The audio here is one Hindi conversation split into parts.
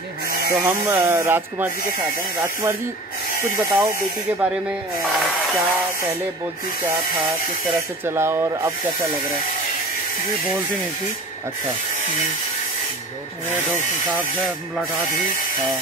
तो हम राजकुमार जी के साथ हैं। राजकुमार जी कुछ बताओ बेटी के बारे में क्या पहले बोलती क्या था किस तरह से चला और अब कैसा लग रहा है? जी बोलती नहीं थी। अच्छा। डॉक्टर साहब से मुलाकात हुई। हाँ।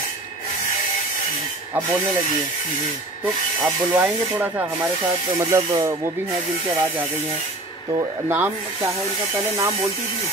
अब बोलने लगी है? जी। तो आप बुलवाएँगे थोड़ा सा हमारे साथ मतलब वो भी हैं जिनकी आवाज़ आ गई है। तो नाम क्या है उनका? पहले नाम बोलती थी?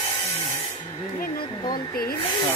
बोलती। हाँ।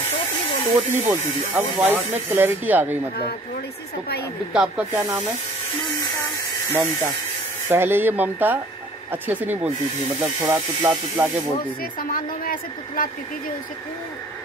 तोतली बोलती। थी। अब वॉइस में क्लैरिटी आ गई हाँ, मतलब थोड़ी सी तो आपका क्या नाम है? ममता। ममता। पहले ये ममता अच्छे से नहीं बोलती थी मतलब थोड़ा तुतला तुतला के बोलती थी। सामानों में ऐसे तुतलाती थी जो उसे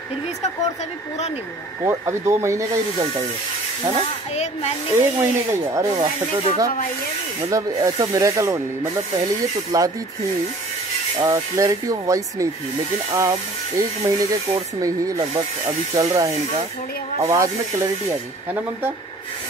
फिर भी इसका कोर्स अभी पूरा नहीं हुआ। अभी दो महीने का ही रिज़ल्ट है ये है ना? हाँ, एक महीने एक महीने का ही है। अरे वाह तो देखा है। मतलब ऐसा मेरेकल ओनली मतलब पहले ये तुतलाती थी क्लैरिटी ऑफ़ वॉइस नहीं थी लेकिन अब एक महीने के कोर्स में ही लगभग अभी चल रहा है इनका। आवाज़ में क्लैरिटी आ गई। है ना ममता?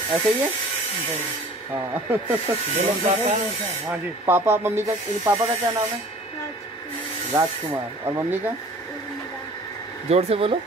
ऐसे ही है? हाँ। हाँ जी। पापा मम्मी का इन पापा का क्या नाम है? राजकुमार। और मम्मी का? ज़ोर से बोलो।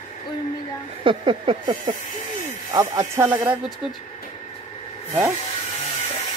अब अच्छा लग रहा है कुछ कुछ है?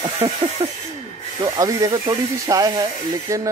तो अभी देखो थोड़ी सी शाय है लेकिन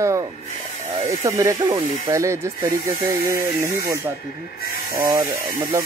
इट्स अ मिरेकल ओनली पहले जिस तरीके से ये नहीं बोल पाती थी, और मतलब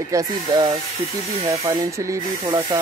एक ऐसी स्थिति भी है फाइनेंशियली भी थोड़ा सा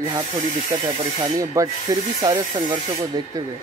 यहाँ थोड़ी दिक्कत है, परेशानी है बट फिर भी सारे संघर्षों को देखते हुए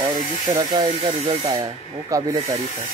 और जिस तरह का इनका रिज़ल्ट आया है वो काबिल तारीफ़ है।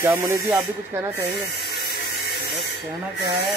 क्या मुनि जी, आप भी कुछ कहना चाहेंगे? बस कहना क्या है,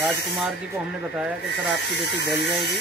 राजकुमार जी को हमने बताया कि सर आपकी बेटी बोल जाएगी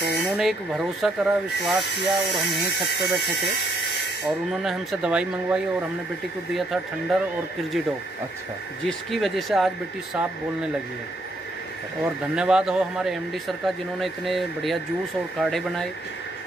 तो उन्होंने एक भरोसा करा, विश्वास किया और हम यहीं छत पर बैठे थे। और उन्होंने हमसे दवाई मंगवाई और हमने बेटी को दिया था ठंडर और किरजीडोप अच्छा। जिसकी वजह से आज बेटी साफ़ बोलने लगी है। और धन्यवाद हो हमारे एमडी सर का जिन्होंने इतने बढ़िया जूस और काढ़े बनाए।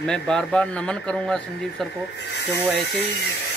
मैं बार बार नमन करूँगा संजीव सर को कि वो ऐसे ही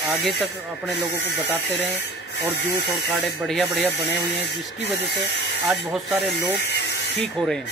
आगे तक अपने लोगों को बताते रहें और जूस और काढ़े बढ़िया बढ़िया बने हुए हैं जिसकी वजह से आज बहुत सारे लोग ठीक हो रहे हैं।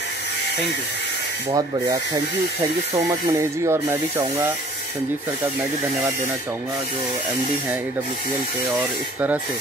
थैंक यू बहुत बढ़िया। Thank you thank you so much Manish ji और मैं भी चाहूँगा संजीव सर का मैं भी धन्यवाद देना चाहूँगा जो एमडी हैं ए पे और इस तरह से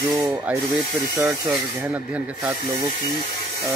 जो आयुर्वेद पर रिसर्च और गहन अध्ययन के साथ लोगों की आ,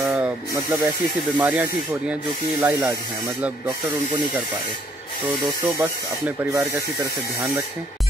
मतलब ऐसी ऐसी बीमारियाँ ठीक हो रही हैं जो कि लाइलाज हैं मतलब डॉक्टर उनको नहीं कर पा रहे। तो दोस्तों बस अपने परिवार का इसी तरह से ध्यान रखें।